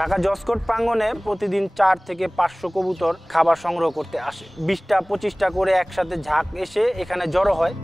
ঢাকা জসকোট প্রাঙ্গনে প্রতিদিন চার থেকে পাঁচশো কবুতর খাবার সংগ্রহ করতে আসে। বিশটা, পঁচিশটা করে একসাথে ঝাঁক এসে এখানে জড়ো হয়।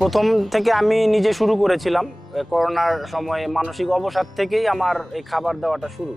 প্রথম থেকে আমি নিজে শুরু করেছিলাম করোনার সময়ে মানসিক অবসাদ থেকেই আমার এই খাবার দেওয়াটা শুরু।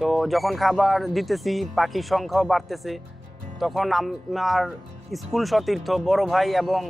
তো যখন খাবার দিতেছি, পাখির সংখ্যাও বাড়তেছে, তখন আমার স্কুল সতীর্থ বড় ভাই এবং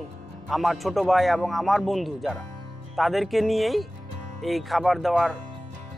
আমার ছোট ভাই এবং আমার বন্ধু যারা, তাদেরকে নিয়েই এই খাবার দেওয়ার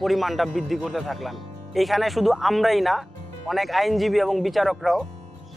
পরিমাণটা বৃদ্ধি করতে থাকলাম। এইখানে শুধু আমরাই না, অনেক আইনজীবী এবং বিচারকরাও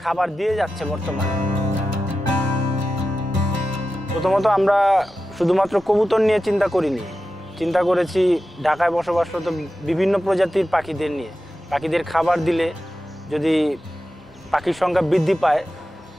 খাবার দিয়ে যাচ্ছে বর্তমানে। প্রথমত আমরা শুধুমাত্র কবুতর নিয়ে চিন্তা করিনি। চিন্তা করেছি ঢাকায় বসবাসরত বিভিন্ন প্রজাতির পাখিদের নিয়ে। পাখিদের খাবার দিলে যদি পাখির সংখ্যা বৃদ্ধি পায়,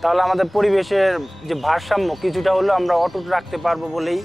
তাহলে আমাদের পরিবেশের যে ভারসাম্য কিছুটা হলেও আমরা অটুট রাখতে পারব বলেই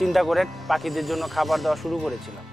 চিন্তা করে পাখিদের জন্য খাবার দেওয়া শুরু করেছিলাম।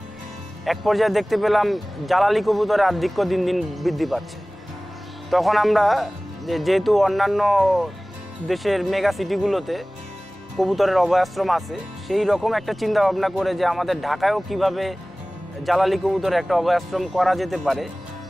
এক পর্যায়ে দেখতে পেলাম জ্বালালি কবুতরের আধিক্য দিন দিন বৃদ্ধি পাচ্ছে। তখন আমরা যেহেতু অন্যান্য দেশের মেগা সিটিগুলোতে কবুতরের অভয়াশ্রম আছে, সেই রকম একটা চিন্তা ভাবনা করে যে আমাদের ঢাকায়ও কীভাবে জ্বালালি কবুতরের একটা অভয়াশ্রম করা যেতে পারে,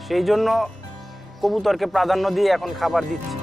সেই জন্য কবুতরকে প্রাধান্য দিয়ে এখন খাবার দিচ্ছি।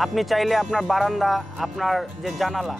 আপনি চাইলে আপনার বারান্দা, আপনার যে জানালা,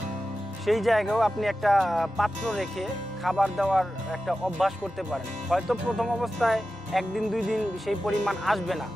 সেই জায়গায়ও আপনি একটা পাত্র রেখে খাবার দেওয়ার একটা অভ্যাস করতে পারেন। হয়তো প্রথম অবস্থায় একদিন, দুই দিন সেই পরিমাণ আসবে না।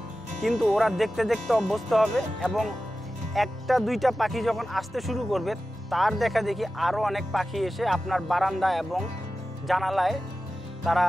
কিন্তু ওরা দেখতে দেখতে অভ্যস্ত হবে এবং একটা, দুইটা পাখি যখন আসতে শুরু করবে, তার দেখা দেখি আরও অনেক পাখি এসে আপনার বারান্দা এবং জানালায় তারা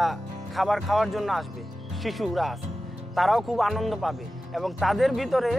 খাবার খাওয়ার জন্য আসবে, শিশুরা আসে তারাও খুব আনন্দ পাবে এবং তাদের ভিতরে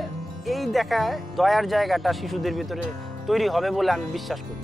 এই দেখায় দয়ার জায়গাটা শিশুদের ভিতরে তৈরি হবে বলে আমি বিশ্বাস করি।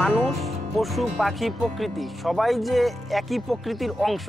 মানুষ, পশু, পাখি, প্রকৃতি, সবাই যে একই প্রকৃতির অংশ,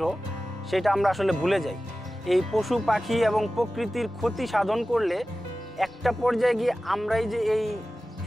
সেটা আমরা আসলে ভুলে যাই। এই পশু, পাখি এবং প্রকৃতির ক্ষতি সাধন করলে একটা পর্যায়ে গিয়ে আমরাই যে এই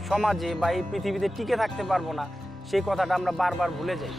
সমাজে বা এই পৃথিবীতে টিকে থাকতে পারব না, সেই কথাটা আমরা বারবার ভুলে যাই।